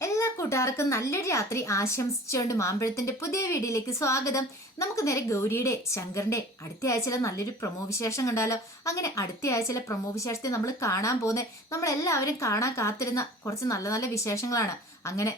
എല്ലാ കൂട്ടുകാർക്കും നല്ലൊരു രാത്രി ആശംസിച്ചുകൊണ്ട് മാമ്പഴത്തിന്റെ പുതിയ വീഡിയോയിലേക്ക് സ്വാഗതം. നമുക്ക് നേരെ ഗൗരിയുടെ ശങ്കറിന്റെ അടുത്ത ആഴ്ചയിലെ നല്ലൊരു പ്രമോ വിശേഷം കണ്ടാലോ? അങ്ങനെ അടുത്ത ആഴ്ചയിലെ പ്രമോ വിശേഷത്തെ നമ്മൾ കാണാൻ പോകുന്നത് നമ്മൾ എല്ലാവരും കാണാൻ കാത്തിരുന്ന കുറച്ച് നല്ല നല്ല വിശേഷങ്ങളാണ്. അങ്ങനെ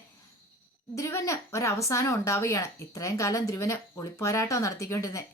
ധ്രുവന് ഒരവസാനം ഉണ്ടാവുകയാണ്. ഇത്രയും കാലം ധ്രുവന് ഒളിപ്പോരാട്ടം നടത്തിക്കൊണ്ടിരുന്നത്.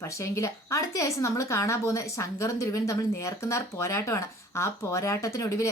പക്ഷേങ്കിൽ അടുത്ത ആഴ്ച നമ്മൾ കാണാൻ പോകുന്ന ശങ്കറും ധ്രുവനും തമ്മിൽ നേർക്കുന്നാർ പോരാട്ടമാണ്. ആ പോരാട്ടത്തിനൊടുവിൽ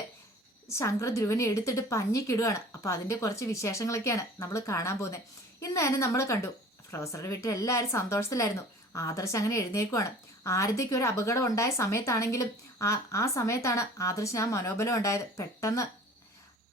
ശങ്കർ ധ്രുവനെ എടുത്തിട്ട് പഞ്ഞിക്കിടുകയാണ് അപ്പൊ അതിന്റെ കുറച്ച് വിശേഷങ്ങളൊക്കെയാണ് നമ്മൾ കാണാൻ പോകുന്നത് ഇന്ന് തന്നെ നമ്മൾ കണ്ടു. പ്രൊഫസറുടെ വീട്ടിൽ എല്ലാവരും സന്തോഷത്തിലായിരുന്നു. ആദർശ് അങ്ങനെ എഴുന്നേക്കുവാണ് ആരതിക്ക് ഒരു അപകടം ഉണ്ടായ സമയത്താണെങ്കിലും ആ ആ സമയത്താണ് ആദർശിന് ആ മനോബലം ഉണ്ടായത്. പെട്ടെന്ന്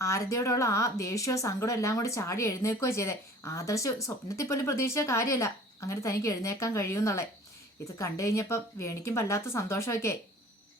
ആരതിയോടുള്ള ആ ദേഷ്യവും സങ്കടവും എല്ലാം കൂടി ചാടി എഴുന്നേക്കുകയോ ചെയ്തേ. ആദർശ് സ്വപ്നത്തിൽ പോലും പ്രതീക്ഷിച്ച കാര്യമല്ല. അങ്ങനെ തനിക്ക് എഴുന്നേക്കാൻ കഴിയുമെന്നുള്ളത് ഇത് കണ്ടു കഴിഞ്ഞപ്പം വേണിക്കും വല്ലാത്ത സന്തോഷമൊക്കെ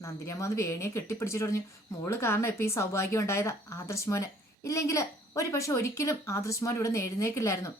നന്ദിനി അമ്മ ഒന്ന് വേണിയെ കെട്ടിപ്പിടിച്ചിട്ട് പറഞ്ഞു മോൾ കാരണം ഇപ്പൊ ഈ സൗഭാഗ്യം ഉണ്ടായത് ആദർശ് മോന്. ഇല്ലെങ്കിൽ ഒരു പക്ഷെ ഒരിക്കലും ആദർശ് മോൻ ഇവിടെ നിന്ന്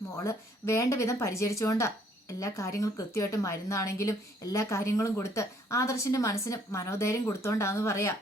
മോൾ വേണ്ട വിധം പരിചരിച്ചുകൊണ്ടാ എല്ലാ കാര്യങ്ങളും കൃത്യമായിട്ട് മരുന്നാണെങ്കിലും എല്ലാ കാര്യങ്ങളും കൊടുത്ത് ആദർശിന്റെ മനസ്സിന് മനോധൈര്യം കൊടുത്തോണ്ടാന്ന് പറയാ.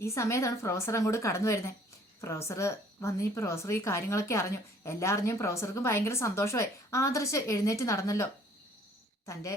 ഈ സമയത്താണ് പ്രൊഫസർ അങ്ങോട്ട് കടന്നു വരുന്നത് പ്രൊഫസർ വന്ന് ഈ പ്രൊഫസർ ഈ കാര്യങ്ങളൊക്കെ അറിഞ്ഞു. എല്ലാം അറിഞ്ഞും പ്രൊഫസർക്കും ഭയങ്കര സന്തോഷമായി. ആദർശ് എഴുന്നേറ്റ് നടന്നല്ലോ. തന്റെ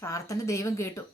പ്രാർത്ഥന ദൈവം കേട്ടു.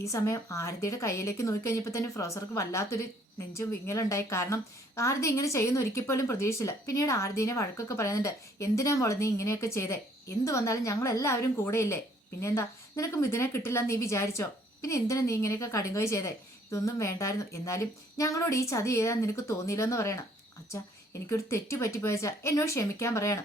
ഈ സമയം ആരതിയുടെ കയ്യിലേക്ക് നോക്കിക്കഴിഞ്ഞപ്പോൾ തന്നെ പ്രൊഫസർക്ക് വല്ലാത്തൊരു നെഞ്ചും വിങ്ങലുണ്ടായി. കാരണം ആരതി ഇങ്ങനെ ചെയ്യുന്ന ഒരിക്കൽ പ്രതീക്ഷിച്ചില്ല. പിന്നീട് ആരതിനെ വഴക്കൊക്കെ പറയുന്നുണ്ട്. എന്തിനാ മോളെ നീ ഇങ്ങനെയൊക്കെ ചെയ്തേ? എന്ത് വന്നാലും ഞങ്ങൾ എല്ലാവരും കൂടെയില്ലേ? പിന്നെന്താ? നിനക്ക് മിഥുനെ കിട്ടില്ല നീ വിചാരിച്ചോ? പിന്നെ എന്തിനാ നീ ഇങ്ങനെയൊക്കെ കടുങ്കോയി ചെയ്തേ? ഇതൊന്നും വേണ്ടായിരുന്നു. എന്നാലും ഞങ്ങളോട് ഈ ചതി ചെയ്താൽ നിനക്ക് തോന്നിയില്ലെന്ന് പറയണം. അച്ഛ എനിക്കൊരു തെറ്റ് പറ്റിപ്പോയച്ചാ എന്നോട് ക്ഷമിക്കാൻ പറയണം.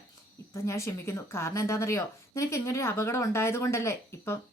ഇപ്പം ഞാൻ ക്ഷമിക്കുന്നു. കാരണം എന്താണെന്നറിയോ? നിനക്ക് ഇങ്ങനെ ഒരു അപകടം ഉണ്ടായത് കൊണ്ടല്ലേ ഇപ്പം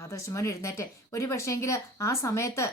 ആദർശമോൻ എഴുന്നേറ്റ് ഒരു പക്ഷേങ്കിൽ ആ സമയത്ത്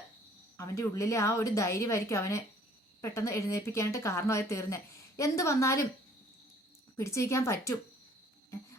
അവന്റെ ഉള്ളിലെ ആ ഒരു ധൈര്യമായിരിക്കും അവനെ പെട്ടെന്ന് എഴുന്നേൽപ്പിക്കാനായിട്ട് കാരണമായി തീർന്നെ. എന്ത് വന്നാലും പിടിച്ചിരിക്കാൻ പറ്റും.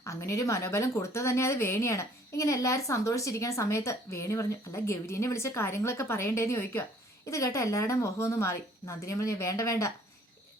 അങ്ങനെ ഒരു മനോബലം കൊടുത്തത് തന്നെ അത് വേണിയാണ്. ഇങ്ങനെ എല്ലാവരും സന്തോഷിച്ചിരിക്കുന്ന സമയത്ത് വേണി പറഞ്ഞു അല്ല ഗൗരീനെ വിളിച്ച കാര്യങ്ങളൊക്കെ പറയണ്ടേന്ന് ചോദിക്കുക ഇത് കേട്ട എല്ലാവരുടെയും മുഖം മാറി. നന്ദിനി പറഞ്ഞു വേണ്ട വേണ്ട.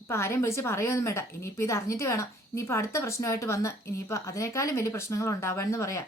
ഇപ്പം ആരെയും വിളിച്ച് പറയുമൊന്നും വേണ്ട. ഇനിയിപ്പോൾ ഇത് അറിഞ്ഞിട്ട് വേണം. ഇനിയിപ്പോൾ അടുത്ത പ്രശ്നമായിട്ട് വന്ന് ഇനിയിപ്പോൾ അതിനേക്കാളും വലിയ പ്രശ്നങ്ങൾ ഉണ്ടാവാനെന്ന് പറയാം.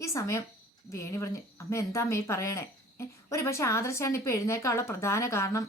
ഈ സമയം വേണി പറഞ്ഞു അമ്മ എന്താ അമ്മ ഈ പറയണേ? ഒരു പക്ഷെ ആദർശാണ് ഇപ്പൊ എഴുന്നേക്കാനുള്ള പ്രധാന കാരണം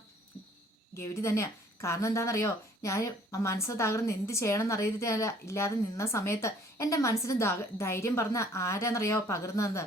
ഗൗരി തന്നെയാ. കാരണം എന്താണെന്നറിയോ? ഞാൻ മനസ്സ് തകർന്ന് എന്ത് ചെയ്യണമെന്ന് അറിയത്തില്ല ഇല്ലാതെ നിന്ന സമയത്ത് എന്റെ മനസ്സിന് ധൈര്യം പറഞ്ഞ ആരാന്നറിയോ പകർന്നതെന്ന്?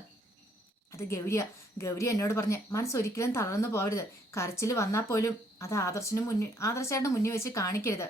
അത് ഗൗരിയ. ഗൗരി എന്നോട് പറഞ്ഞ് മനസ്സ് ഒരിക്കലും തളർന്നു പോകരുത് കരച്ചിൽ വന്നാൽ പോലും അത് ആദർശന് മുന്നിൽ ആദർശായിട്ട് മുന്നിൽ വെച്ച് കാണിക്കരുത്.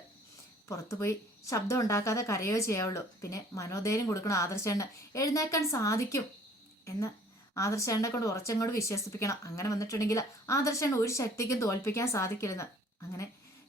പുറത്തു പോയി ശബ്ദം ഉണ്ടാക്കാതെ കരയോ ചെയ്യാവുള്ളൂ പിന്നെ മനോധൈര്യം കൊടുക്കണം ആദർശേണ്ണ എഴുന്നേക്കാൻ സാധിക്കും. എന്ന് ആദർശേണ്ടെ കൊണ്ട് ഉറച്ചങ്ങോട് വിശ്വസിപ്പിക്കണം. അങ്ങനെ വന്നിട്ടുണ്ടെങ്കിൽ ആദർശേണ്ണ ഒരു ശക്തിക്കും തോൽപ്പിക്കാൻ സാധിക്കില്ലെന്ന്. അങ്ങനെ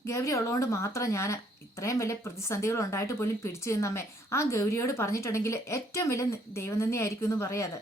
ഗൗരി ഉള്ളതുകൊണ്ട് മാത്രം ഞാൻ ഇത്രയും വലിയ പ്രതിസന്ധികൾ ഉണ്ടായിട്ട് പോലും പിടിച്ചു നിന്നമ്മേ. ആ ഗൗരിയോട് പറഞ്ഞിട്ടുണ്ടെങ്കിൽ ഏറ്റവും വലിയ ദൈവനിന്ദയായിരിക്കും എന്ന് പറയാതെ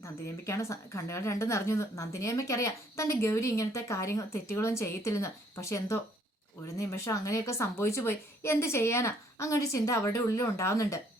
നന്ദിനിയമ്മയ്ക്കാണ് കണ്ണുകൾ രണ്ടും നിറഞ്ഞു നന്ദിനിയമ്മയ്ക്കറിയാം തന്റെ ഗൗരി ഇങ്ങനത്തെ കാര്യങ്ങൾ തെറ്റുകളൊന്നും ചെയ്യത്തില്ലെന്ന്. പക്ഷെ എന്തോ ഒരു നിമിഷം അങ്ങനെയൊക്കെ സംഭവിച്ചു പോയി. എന്ത് ചെയ്യാനാ? അങ്ങനെ ചിന്ത അവരുടെ ഉള്ളിൽ ഉണ്ടാവുന്നുണ്ട്.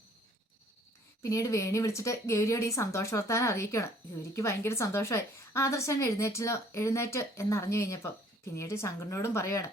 പിന്നീട് വേണി വിളിച്ചിട്ട് ഗൗരിയോട് ഈ സന്തോഷ വർത്താനം അറിയിക്കണം ഗൗരിക്ക് ഭയങ്കര സന്തോഷമായി. ആദർശൻ എഴുന്നേറ്റല്ലോ എഴുന്നേറ്റ് എന്നറിഞ്ഞു കഴിഞ്ഞപ്പോൾ പിന്നീട് ശങ്കറിനോടും പറയുകയാണ്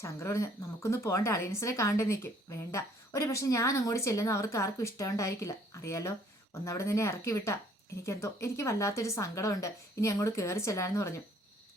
ശങ്കർ പറഞ്ഞു നമുക്കൊന്ന് പോകണ്ട അളിയൻസിനെ കാണണ്ടേ നിൽക്കും വേണ്ട. ഒരു പക്ഷെ ഞാൻ അങ്ങോട്ട് ചെല്ലുന്ന അവർക്ക് ആർക്കും ഇഷ്ടമുണ്ടായിരിക്കില്ല. അറിയാലോ ഒന്നവിടെ നിന്നെ ഇറക്കി വിട്ടാ. എനിക്കെന്തോ എനിക്ക് വല്ലാത്തൊരു സങ്കടമുണ്ട്. ഇനി അങ്ങോട്ട് കയറി ചെല്ലാനെന്ന് പറഞ്ഞു.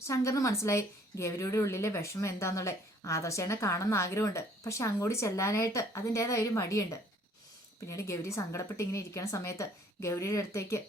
ശങ്കറിന് മനസ്സിലായി ഗൗരിയുടെ ഉള്ളിലെ വിഷമം എന്താന്നുള്ളത്. ആദർശേനെ കാണുന്ന ആഗ്രഹമുണ്ട്. പക്ഷെ അങ്ങോട്ട് ചെല്ലാനായിട്ട് അതിന്റെതായ ഒരു മടിയുണ്ട്. പിന്നീട് ഗൗരി സങ്കടപ്പെട്ട് ഇങ്ങനെ ഇരിക്കുന്ന സമയത്ത് ഗൗരിയുടെ അടുത്തേക്ക്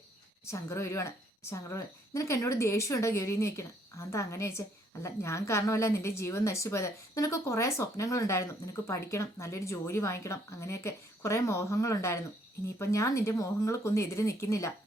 ശങ്കർ വരുവാണ്. ശങ്കർ നിനക്ക് എന്നോട് ദേഷ്യമുണ്ടോ ഗൗരി? എന്ന് ചോദിക്കണം. അതാ അങ്ങനെ ചോദിച്ചേ? അല്ല ഞാൻ കാരണമല്ല നിന്റെ ജീവൻ നശിച്ചുപോയത്. നിനക്ക് കുറേ സ്വപ്നങ്ങളുണ്ടായിരുന്നു. നിനക്ക് പഠിക്കണം നല്ലൊരു ജോലി വാങ്ങിക്കണം അങ്ങനെയൊക്കെ കുറേ മോഹങ്ങളുണ്ടായിരുന്നു. ഇനിയിപ്പം ഞാൻ നിന്റെ മോഹങ്ങൾക്കൊന്നും എതിരെ നിൽക്കുന്നില്ല.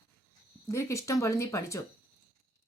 നിനക്ക് ഇഷ്ടം പോലെ നീ പഠിച്ചോ.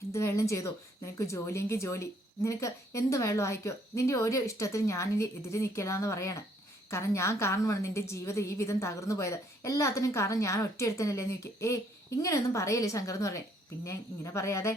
എന്ത് വേണം ചെയ്തോ. നിനക്ക് ജോലിയെങ്കിൽ ജോലി. നിനക്ക് എന്ത് വേണം ആയിക്കോ. നിന്റെ ഓരോ ഇഷ്ടത്തിന് ഞാനിനി എതിരെ നിൽക്കില്ല എന്ന് പറയാണ്. കാരണം ഞാൻ കാരണമാണ് നിന്റെ ജീവിതം ഈ വിധം തകർന്നു പോയത്. എല്ലാത്തിനും കാരണം ഞാൻ ഒറ്റ എന്ന് ചോദിക്കും. ഏ ഇങ്ങനെയൊന്നും പറയല്ലേ ശങ്കർ എന്ന് പറഞ്ഞേ. പിന്നെ ഇങ്ങനെ പറയാതെ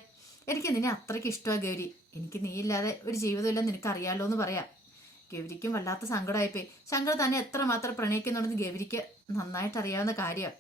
എനിക്ക് നിന്നെ അത്രയ്ക്ക് ഇഷ്ടമാണ് ഗൗരി. എനിക്ക് നീ ഇല്ലാതെ ഒരു ജീവിതമില്ലെന്ന് നിനക്ക് അറിയാലോ എന്ന് പറയാം. ഗൗരിക്കും വല്ലാത്ത സങ്കടമായിപ്പോയി. ശങ്കർ തന്നെ എത്രമാത്രം പ്രണയിക്കുന്നുണ്ടെന്ന് ഗൗരിക്ക് നന്നായിട്ട് അറിയാവുന്ന കാര്യം.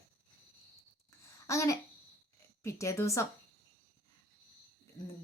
അങ്ങനെ പിറ്റേ ദിവസം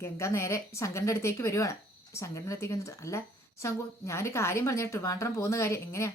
ഗംഗ നേരെ ശങ്കറിന്റെ അടുത്തേക്ക് വരുവാണ്. ശങ്കറിന്റെ അടുത്തേക്ക് വന്നിട്ട് അല്ല ശങ്കു ഞാനൊരു കാര്യം പറഞ്ഞ ട്രിവാൻഡ്രം പോകുന്ന കാര്യം എങ്ങനെയാ?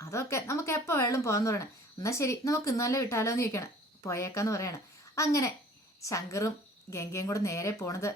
അതൊക്കെ നമുക്ക് എപ്പോൾ വേണം പോകാന്ന് പറയണം. എന്നാൽ ശരി നമുക്ക് ഇന്നലെ വിട്ടാലോ എന്ന് ചോദിക്കണം. പോയേക്കാന്ന് പറയണം. അങ്ങനെ ശങ്കറും ഗംഗയും കൂടെ നേരെ പോണത്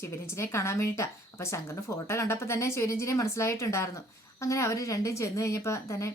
ശിവരഞ്ജിനെ കാണാൻ വേണ്ടിയിട്ടാണ് അപ്പം ശങ്കറിന് ഫോട്ടോ കണ്ടപ്പോൾ തന്നെ ശിവരഞ്ജിനെ മനസ്സിലായിട്ടുണ്ടായിരുന്നു. അങ്ങനെ അവർ രണ്ടും ചെന്ന് കഴിഞ്ഞപ്പോൾ തന്നെ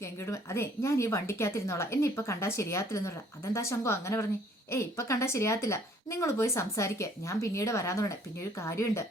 ഗംഗയോട് അതെ ഞാൻ ഈ വണ്ടിക്കകത്തിരുന്നോളാം. എന്നെ ഇപ്പം കണ്ടാൽ ശരിയാത്തില്ലെന്ന് പറയാം അതെന്താ ശങ്കു അങ്ങനെ പറഞ്ഞു? ഏയ് ഇപ്പം കണ്ടാൽ ശരിയാത്തില്ല നിങ്ങൾ പോയി സംസാരിക്കുക ഞാൻ പിന്നീട് വരാമെന്ന് പറഞ്ഞ പിന്നെ ഒരു കാര്യമുണ്ട്.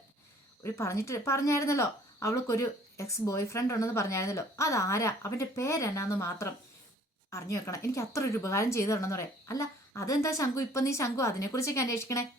ഒരു പറഞ്ഞിട്ട് പറഞ്ഞായിരുന്നല്ലോ. അവൾക്കൊരു എക്സ് ബോയ് ഫ്രണ്ട് ഉണ്ടെന്ന് പറഞ്ഞായിരുന്നല്ലോ. അതാരാ? അവന്റെ പേരെന്നാന്ന് മാത്രം അറിഞ്ഞു വെക്കണം. എനിക്ക് അത്ര ഒരു ഉപകാരം ചെയ്തു തരണമെന്ന് പറയാം. അല്ല അതെന്താ ശംഖു? ഇപ്പം നീ ശംഖു അതിനെക്കുറിച്ചൊക്കെ അന്വേഷിക്കണേ?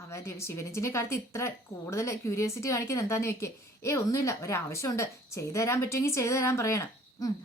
അവന്റെ ശിവരഞ്ജിന്റെ കാലത്ത് ഇത്ര കൂടുതൽ ക്യൂരിയോസിറ്റി കാണിക്കുന്നത് എന്താന്ന് വെക്കേ? ഏ ഒന്നുമില്ല. ഒരാവശ്യമുണ്ട്. ചെയ്തു തരാൻ പറ്റുമെങ്കിൽ ചെയ്തു തരാൻ പറയണം.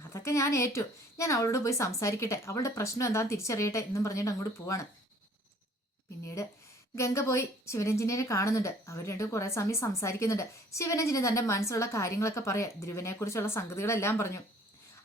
അതൊക്കെ ഞാൻ ഏറ്റു. ഞാൻ അവളോട് പോയി സംസാരിക്കട്ടെ. അവളുടെ പ്രശ്നം എന്താണെന്ന് തിരിച്ചറിയട്ടെ എന്നും പറഞ്ഞിട്ട് അങ്ങോട്ട് പോവാണ്. പിന്നീട് ഗംഗ പോയി ശിവരഞ്ജനെ കാണുന്നുണ്ട്. അവർ രണ്ടും കുറെ സമയം സംസാരിക്കുന്നുണ്ട്. ശിവരഞ്ജന് തന്റെ മനസ്സിലുള്ള കാര്യങ്ങളൊക്കെ പറയാം ധ്രുവനെ കുറിച്ചുള്ള സംഗതികളെല്ലാം പറഞ്ഞു.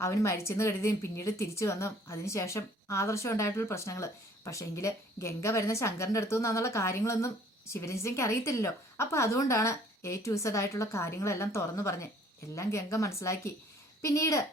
അവൻ മരിച്ചെന്ന് കരുതിയും പിന്നീട് തിരിച്ചു വന്നു. അതിനുശേഷം ആദർശം ഉണ്ടായിട്ടുള്ള പ്രശ്നങ്ങൾ പക്ഷേങ്കിൽ ഗംഗ വരുന്ന ശങ്കറിന്റെ അടുത്തു നിന്നുള്ള കാര്യങ്ങളൊന്നും ശിവരഞ്ജനയ്ക്ക് അറിയത്തില്ലല്ലോ. അപ്പൊ അതുകൊണ്ടാണ് എ ടു സെഡ് ആയിട്ടുള്ള കാര്യങ്ങളെല്ലാം തുറന്നു പറഞ്ഞ്. എല്ലാം ഗംഗ മനസ്സിലാക്കി. പിന്നീട്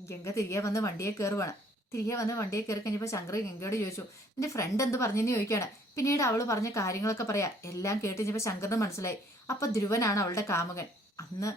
ഗംഗ തിരികെ വന്ന് വണ്ടിയെ കയറുവാണ് തിരികെ വന്ന് വണ്ടിയെ കയറി കഴിഞ്ഞപ്പോൾ ശങ്കർ ഗംഗയോട് ചോദിച്ചു എന്റെ ഫ്രണ്ട് എന്ത് പറഞ്ഞെന്ന് ചോദിക്കുകയാണ് പിന്നീട് അവൾ പറഞ്ഞ കാര്യങ്ങളൊക്കെ പറയാം. എല്ലാം കേട്ട് കഴിഞ്ഞപ്പോൾ ശങ്കറിന് മനസ്സിലായി. അപ്പോൾ ധ്രുവനാണ് അവളുടെ കാമുകൻ. അന്ന്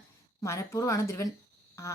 മനഃപൂർവമാണ് ധ്രുവൻ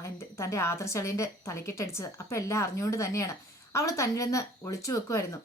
എന്റെ തന്റെ ആദർശളിന്റെ തലക്കിട്ടടിച്ചത്. അപ്പം എല്ലാം അറിഞ്ഞുകൊണ്ട് തന്നെയാണ്. അവൾ തന്നിൽ നിന്ന് ഒളിച്ചു വെക്കുമായിരുന്നു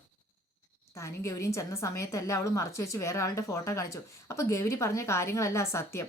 താനും ഗൗരിയും ചെന്ന സമയത്തെല്ലാം അവൾ മറച്ചു വെച്ച് വേറെ ആളുടെ ഫോട്ടോ കാണിച്ചു. അപ്പോൾ ഗൗരി പറഞ്ഞ കാര്യങ്ങളല്ല സത്യം.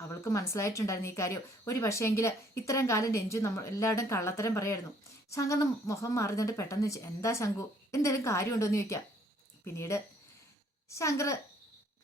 അവൾക്ക് മനസ്സിലായിട്ടുണ്ടായിരുന്നു ഈ കാര്യം. ഒരു പക്ഷേങ്കിൽ ഇത്രയും കാലം രഞ്ജു നമ്മൾ എല്ലാവരുടെയും കള്ളത്തരം പറയായിരുന്നു. ശങ്കറിന് മുഖം മാറുന്നുണ്ട് പെട്ടെന്ന് വെച്ചു എന്താ ശങ്കു എന്തെങ്കിലും കാര്യമുണ്ടോ എന്ന് ചോദിക്കാം. പിന്നീട് ശങ്കർ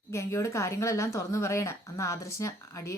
ഗംഗയോട് കാര്യങ്ങളെല്ലാം തുറന്നു പറയണ. അന്ന് ആദർശിന് അടി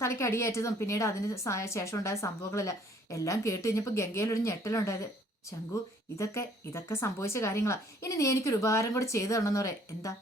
തലയ്ക്ക് അടിയേറ്റതും പിന്നീട് അതിന് ശേഷം ഉണ്ടായ സംഭവങ്ങളെല്ലാം എല്ലാം കേട്ട് കഴിഞ്ഞപ്പോൾ ഗംഗയിൽ ഒരു ഞെട്ടലുണ്ടായത്. ശങ്കു ഇതൊക്കെ ഇതൊക്കെ സംഭവിച്ച കാര്യങ്ങളാണ് ഇനി നീ എനിക്കൊരു ഉപകാരം കൂടെ ചെയ്തു തരണമെന്ന് പറയാം. എന്താ?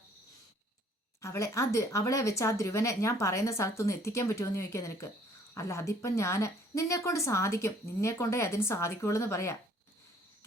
അവളെ ആ അവളെ വെച്ച് ആ ധ്രുവനെ ഞാൻ പറയുന്ന സ്ഥലത്തൊന്ന് എത്തിക്കാൻ പറ്റുമോ എന്ന് ചോദിക്കാം നിനക്ക്. അല്ല അതിപ്പം ഞാൻ നിന്നെ കൊണ്ട് സാധിക്കും. നിന്നെ കൊണ്ടേ അതിന് സാധിക്കുള്ളൂ എന്ന് പറയാം.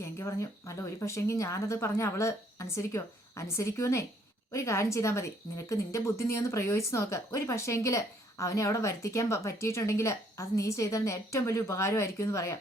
ഗംഗ പറഞ്ഞു അല്ല ഒരു പക്ഷേങ്കിൽ ഞാനത് പറഞ്ഞ അവൾ അനുസരിക്കോ? അനുസരിക്കുമെന്നേ. ഒരു കാര്യം ചെയ്താൽ മതി. നിനക്ക് നിന്റെ ബുദ്ധി നീ ഒന്ന് പ്രയോഗിച്ച് നോക്ക്. ഒരു പക്ഷേങ്കിൽ അവനെ അവിടെ വരുത്തിക്കാൻ പറ്റിയിട്ടുണ്ടെങ്കിൽ അത് നീ ചെയ്താൽ ഏറ്റവും വലിയ ഉപകാരമായിരിക്കും എന്ന് പറയാം.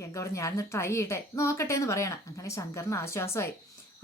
ഗംഗ പറഞ്ഞു ഞാനൊന്ന് ട്രൈ ചെയ്യട്ടെ. നോക്കട്ടെ എന്ന് പറയണം. അങ്ങനെ ശങ്കറിന് ആശ്വാസമായി.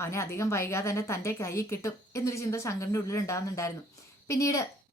അവനെ അധികം വൈകാതെ തന്നെ തന്റെ കൈ കിട്ടും എന്നൊരു ചിന്ത ശങ്കറിന്റെ ഉള്ളിൽ ഉണ്ടാകുന്നുണ്ടായിരുന്നു പിന്നീട്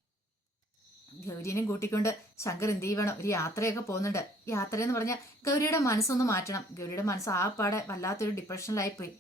ഗൗരീനെയും കൂട്ടിക്കൊണ്ട് ശങ്കർ എന്ത് ചെയ്യണം? ഒരു യാത്രയൊക്കെ പോകുന്നുണ്ട്. യാത്ര എന്ന് പറഞ്ഞാൽ ഗൗരിയുടെ മനസ്സൊന്ന് മാറ്റണം. ഗൗരിയുടെ മനസ്സ് ആ പാടെ വല്ലാത്തൊരു ഡിപ്രഷനിലായിപ്പോയി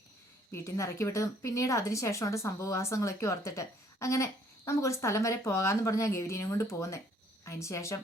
വീട്ടിൽ നിന്ന് ഇറക്കി വിട്ടതും പിന്നീട് അതിനുശേഷമുണ്ട് സംഭവവാസങ്ങളൊക്കെ ഓർത്തിട്ട് അങ്ങനെ നമുക്കൊരു സ്ഥലം വരെ പോകാമെന്ന് പറഞ്ഞാൽ ഗൗരീനെയും കൊണ്ട് പോകുന്നത് അതിനുശേഷം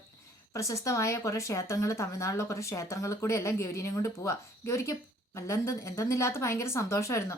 പ്രശസ്തമായ കുറേ ക്ഷേത്രങ്ങൾ തമിഴ്നാട്ടിലെ കുറേ ക്ഷേത്രങ്ങളിൽ കൂടി എല്ലാം ഗൗരീനെയും കൊണ്ട് പോവാം. ഗൗരിക്ക് വല്ലെന്ത് എന്തെന്നില്ലാത്ത ഭയങ്കര സന്തോഷമായിരുന്നു.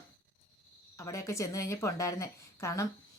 അവിടെയൊക്കെ ചെന്ന് കഴിഞ്ഞപ്പോൾ ഉണ്ടായിരുന്നേ. കാരണം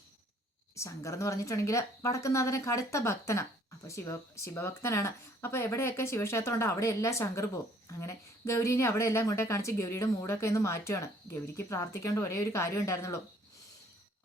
ശങ്കർ എന്ന് പറഞ്ഞിട്ടുണ്ടെങ്കിൽ വടക്കുന്നാഥനെ കടുത്ത ഭക്തനാണ് അപ്പോൾ ശിവ ശിവഭക്തനാണ്. അപ്പോൾ എവിടെയൊക്കെ ശിവക്ഷേത്രം ഉണ്ടോ അവിടെയെല്ലാം ശങ്കർ പോകും അങ്ങനെ ഗൗരീനെ അവിടെ എല്ലാം കൊണ്ടേ കാണിച്ച് ഗൗരിയുടെ മൂടൊക്കെ ഒന്ന് മാറ്റുകയാണ് ഗൗരിക്ക് പ്രാർത്ഥിക്കേണ്ട ഒരേ ഒരു കാര്യം ഉണ്ടായിരുന്നുള്ളൂ.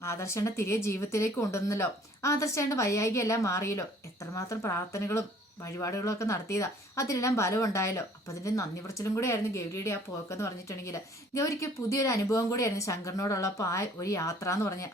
ആദർശന്റെ തിരികെ ജീവിതത്തിലേക്ക് കൊണ്ടുവന്നല്ലോ. ആദർശന്റെ വൈയായിക എല്ലാം മാറിയല്ലോ. എത്രമാത്രം പ്രാർത്ഥനകളും വഴിപാടുകളും ഒക്കെ നടത്തിയതാ. അതിലെല്ലാം ബലം ഉണ്ടായല്ലോ. അപ്പൊ അതിന്റെ നന്ദി പറച്ചിലും കൂടെ ആയിരുന്നു ഗൗരിയുടെ ആ പോക്കെന്ന് പറഞ്ഞിട്ടുണ്ടെങ്കിൽ ഗൗരിക്ക് പുതിയൊരു അനുഭവം കൂടിയായിരുന്നു ശങ്കറിനോടുള്ള ആ ഒരു യാത്ര എന്ന് പറഞ്ഞ.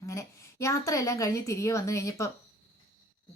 അങ്ങനെ യാത്രയെല്ലാം കഴിഞ്ഞ് തിരികെ വന്നു കഴിഞ്ഞപ്പം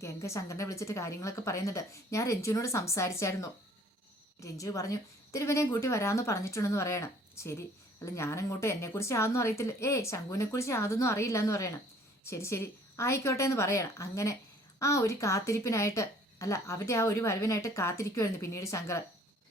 ഗംഗ ശങ്കറിനെ വിളിച്ചിട്ട് കാര്യങ്ങളൊക്കെ പറയുന്നുണ്ട്. ഞാൻ രഞ്ജുവിനോട് സംസാരിച്ചായിരുന്നു. രഞ്ജു പറഞ്ഞു തിരുവനയും കൂട്ടി വരാമെന്ന് പറഞ്ഞിട്ടുണ്ടെന്ന് പറയണം. ശരി. അല്ല ഞാനങ്ങോട്ട് എന്നെക്കുറിച്ച് യാതൊന്നും അറിയത്തില്ല. ഏ ശങ്കുവിനെ കുറിച്ച് യാതൊന്നും അറിയില്ല എന്ന് പറയണം. ശരി ശരി. ആയിക്കോട്ടെ എന്ന് പറയണം. അങ്ങനെ ആ ഒരു കാത്തിരിപ്പിനായിട്ട് അല്ല അവരുടെ ആ ഒരു വരവിനായിട്ട് കാത്തിരിക്കുമായിരുന്നു പിന്നീട് ശങ്കർ.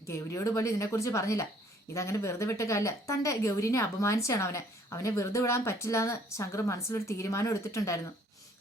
ഗൗരിയോട് പോലും ഇതിനെക്കുറിച്ച് പറഞ്ഞില്ല. ഇതങ്ങനെ വെറുതെ വിട്ട കാലില്ല തന്റെ ഗൗരിനെ അപമാനിച്ചാണ് അവനെ. അവനെ വെറുതെ വിടാൻ പറ്റില്ല എന്ന് ശങ്കർ മനസ്സിലൊരു തീരുമാനം എടുത്തിട്ടുണ്ടായിരുന്നു.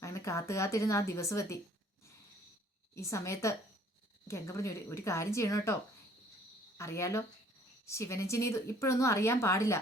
അങ്ങനെ കാത്തു കാത്തിരുന്ന് ആ ദിവസം എത്തി. ഈ സമയത്ത് ഗംഗ പറഞ്ഞു ഒരു ഒരു കാര്യം ചെയ്യണം കേട്ടോ. അറിയാലോ ശിവനഞ്ചിനി ഇത് ഇപ്പോഴൊന്നും അറിയാൻ പാടില്ല.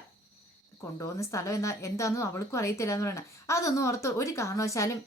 കൊണ്ടുപോകുന്ന സ്ഥലം എന്നാ എന്താണെന്നും അവൾക്കും അറിയത്തില്ല എന്ന് പറയണം. അതൊന്നും ഓർത്ത് ഒരു കാരണവശാലും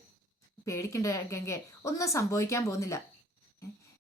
പേടിക്കണ്ട ഗംഗയെ. ഒന്നും സംഭവിക്കാൻ പോകുന്നില്ല.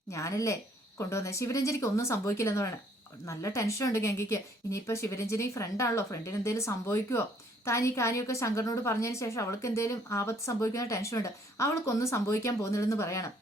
ഞാനല്ലേ കൊണ്ടുവന്നത് ശിവരഞ്ജനിക്ക് ഒന്നും സംഭവിക്കില്ലെന്ന് പറയണം. നല്ല ടെൻഷനുണ്ട് ഗംഗയ്ക്ക്. ഇനിയിപ്പോൾ ശിവരഞ്ജനി ഫ്രണ്ടാണല്ലോ ഫ്രണ്ടിന് എന്തെങ്കിലും സംഭവിക്കുമോ താൻ ഈ കാര്യമൊക്കെ ശങ്കറിനോട് പറഞ്ഞതിന് ശേഷം അവൾക്ക് എന്തെങ്കിലും ആപത്ത് സംഭവിക്കുന്ന ടെൻഷനുണ്ട് അവൾക്കൊന്നും സംഭവിക്കാൻ പോകുന്നില്ലെന്ന് പറയണം.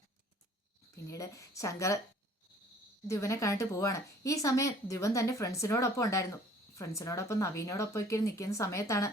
പിന്നീട് ശങ്കർ ദിവനെ കണ്ടിട്ട് പോവാണ്. ഈ സമയം ദിവൻ തന്റെ ഫ്രണ്ട്സിനോടൊപ്പം ഉണ്ടായിരുന്നു. ഫ്രണ്ട്സിനോടൊപ്പം നവീനോടൊപ്പം ഒക്കെ നിൽക്കുന്ന സമയത്താണ്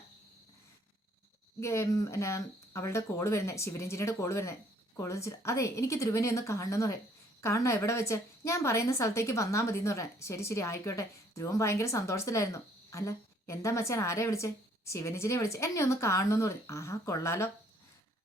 അവളുടെ കോൾ വരുന്നത്. ശിവരഞ്ജനിയുടെ കോൾ വരുന്നത്. കോൾ വെച്ചിട്ട് അതെ എനിക്ക് ധ്രുവനെ ഒന്ന് കാണണമെന്ന് പറയാം. കാണണം എവിടെ വെച്ച്? ഞാൻ പറയുന്ന സ്ഥലത്തേക്ക് വന്നാൽ മതി എന്ന് പറഞ്ഞാൽ ശരി ശരി ആയിക്കോട്ടെ. ധ്രുവൻ ഭയങ്കര സന്തോഷത്തിലായിരുന്നു. അല്ല എന്താ മച്ചാൻ ആരെ വിളിച്ചേ? ശിവനിജിനെ വിളിച്ച്? എന്നെ ഒന്ന് കാണണമെന്ന് പറഞ്ഞു. ആഹാ കൊള്ളാലോ.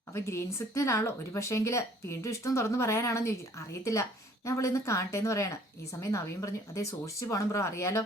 അപ്പൊ ഗ്രീൻ സിഗ്നലാണല്ലോ. ഒരു പക്ഷേങ്കിൽ വീണ്ടും ഇഷ്ടം തുറന്നു പറയാനാണെന്ന് ചോദിച്ചു അറിയത്തില്ല. ഞാൻ അവളെ ഇന്ന് കാണട്ടെ എന്ന് പറയണം. ഈ സമയം നവീൻ പറഞ്ഞു അതെ സൂക്ഷിച്ചു പോണം ബ്രോ അറിയാലോ.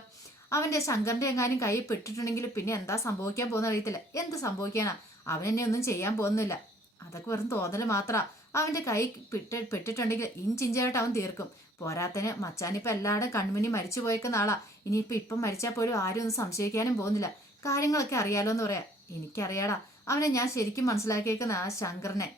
അവന്റെ ശങ്കറിന്റെ എങ്ങാനും കൈ പെട്ടിട്ടുണ്ടെങ്കിൽ പിന്നെ എന്താ സംഭവിക്കാൻ പോകുന്ന അറിയത്തില്ല. എന്ത് സംഭവിക്കാനാ? അവൻ എന്നെ ഒന്നും ചെയ്യാൻ പോകുന്നില്ല. അതൊക്കെ വെറും തോന്നൽ മാത്രാ. അവന്റെ കൈ പിട്ട് പെട്ടിട്ടുണ്ടെങ്കിൽ ഇഞ്ചിഞ്ചായിട്ട് അവൻ തീർക്കും. പോരാത്തന് മച്ചാനിപ്പം എല്ലാവരും കൺമുനി മരിച്ചു പോയേക്കുന്ന ആളാ. ഇനിയിപ്പം ഇപ്പം മരിച്ചാൽ പോലും ആരും ഒന്നും സംശയിക്കാനും പോകുന്നില്ല. കാര്യങ്ങളൊക്കെ അറിയാലോ എന്ന് പറയാം. എനിക്കറിയാടാ. അവനെ ഞാൻ ശരിക്കും മനസ്സിലാക്കിയേക്കുന്ന ആ ശങ്കറിനെ.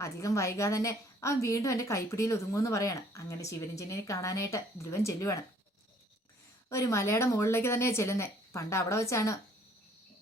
അധികം വൈകാതെ തന്നെ അവൻ വീണ്ടും എന്റെ കൈപ്പിടിയിൽ ഒതുങ്ങുമെന്ന് പറയാണ്. അങ്ങനെ ശിവരഞ്ജനെ കാണാനായിട്ട് ധ്രുവൻ ചെല്ലുവാണ്. ഒരു മലയുടെ മുകളിലേക്ക് തന്നെയാണ് ചെല്ലുന്നത് പണ്ട് അവിടെ വെച്ചാണ്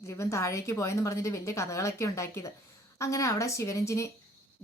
ധ്രുവൻ താഴേക്ക് പോയെന്ന് പറഞ്ഞിട്ട് വലിയ കഥകളൊക്കെ ഉണ്ടാക്കിയത്. അങ്ങനെ അവിടെ ശിവരഞ്ജിനി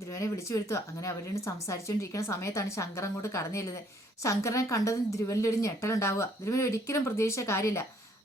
ധ്രുവനെ വിളിച്ചു വരുത്തുക. അങ്ങനെ അവരോട് സംസാരിച്ചുകൊണ്ടിരിക്കുന്ന സമയത്താണ് ശങ്കർ അങ്ങോട്ട് കടന്നു ചെല്ലുന്നത്. ശങ്കറിനെ കണ്ടതും ധ്രുവനിലൊരു ഞെട്ടലുണ്ടാവുക ധ്രുവൻ ഒരിക്കലും പ്രതീക്ഷിച്ച കാര്യമില്ല.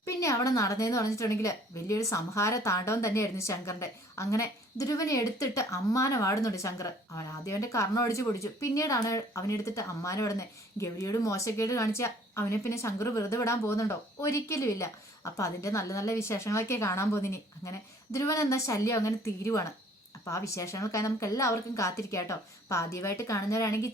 പിന്നെ അവിടെ നടന്നതെന്ന് പറഞ്ഞിട്ടുണ്ടെങ്കിൽ വലിയൊരു സംഹാര താണ്ഡവം തന്നെയായിരുന്നു ശങ്കറിന്റെ. അങ്ങനെ ധ്രുവനെ എടുത്തിട്ട് അമ്മാനെ വാടുന്നുണ്ട് ശങ്കർ. അവൻ ആദ്യം അവന്റെ കർണം അടിച്ചു പൊടിച്ചു. പിന്നീടാണ് അവനെടുത്തിട്ട് അമ്മാനെ വിടുന്നത്. ഗൗരിയോട് മോശക്കേട് കാണിച്ച അവനെ പിന്നെ ശങ്കർ വെറുതെ വിടാൻ പോകുന്നുണ്ടോ? ഒരിക്കലും ഇല്ല. അപ്പൊ അതിന്റെ നല്ല നല്ല വിശേഷങ്ങളൊക്കെ കാണാൻ പോകുന്നിനി അങ്ങനെ ധ്രുവൻ എന്ന ശല്യം അങ്ങനെ തീരുവാണ്. അപ്പൊ ആ വിശേഷങ്ങൾക്കായി നമുക്ക് എല്ലാവർക്കും കാത്തിരിക്കാം കേട്ടോ. അപ്പൊ ആദ്യമായിട്ട് കാണുന്നവരാണെങ്കിൽ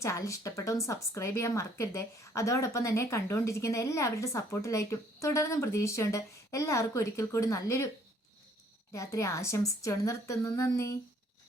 ചാനൽ ഇഷ്ടപ്പെട്ട ഒന്ന് സബ്സ്ക്രൈബ് ചെയ്യാൻ മറക്കരുതേ. അതോടൊപ്പം തന്നെ കണ്ടുകൊണ്ടിരിക്കുന്ന എല്ലാവരുടെ സപ്പോർട്ടിലായിരിക്കും തുടർന്നും പ്രതീക്ഷിച്ചുകൊണ്ട് എല്ലാവർക്കും ഒരിക്കൽ കൂടി നല്ലൊരു രാത്രി ആശംസിച്ചുകൊണ്ട് നിർത്തുന്നു. നന്ദി.